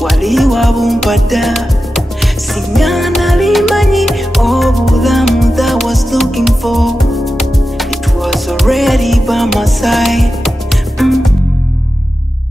waliwa bumpada singana limanyi obulamu that was looking for. It was already by my side. Mm.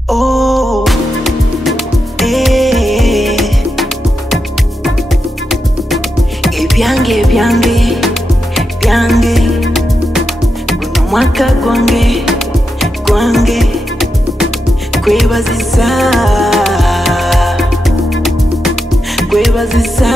oh eh. ebyange byange guno mwaka gwange gwange kwebazisa kwebazisa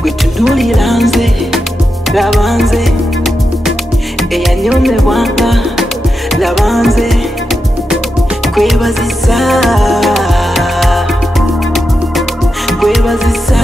gwetunulira nze laba nze eyanyomebwanga laba kwebazisa kwebazisa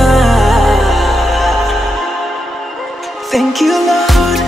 thank you lord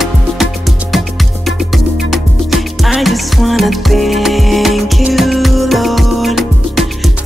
i just wanna thank you lord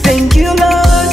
thank you lord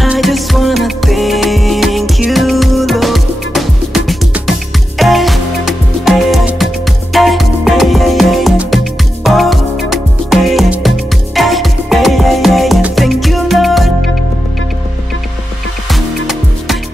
i just wanna thank you lord eh, eh, eh. Oh, eh, eh, eh. Thank you, Lord.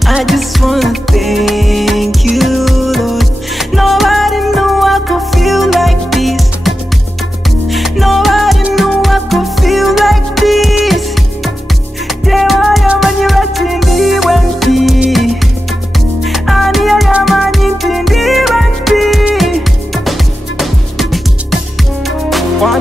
I just wanna thank you,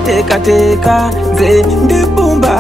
wanteekateeka nze ndibumba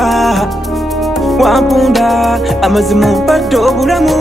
wampunda amazimu mpadde obulamu.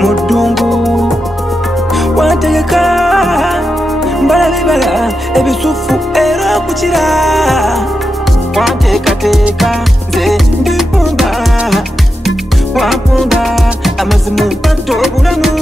Mu ddungu wantegeka mbala bibala ebisufu era okukira wanteekateeka nze ndibumba wampunda amazimu mpadde obulamu.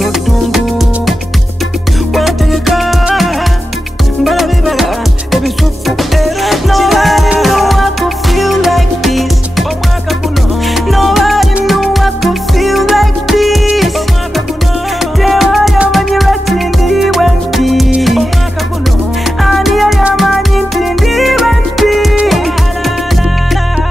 Mu ddungu